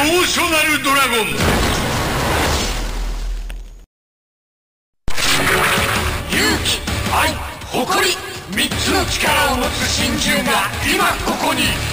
モーショナルドラゴン。勇気愛誇り3つの力を持つ真珠が今ここに。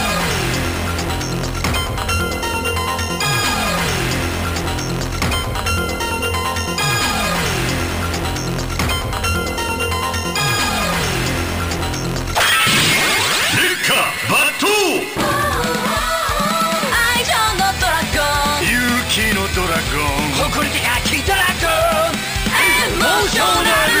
ドラゴン。誇り高きドラゴン。エモーショナル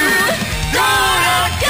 ドラゴ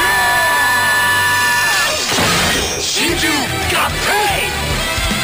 ン。真珠合併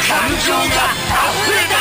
感情が溢れた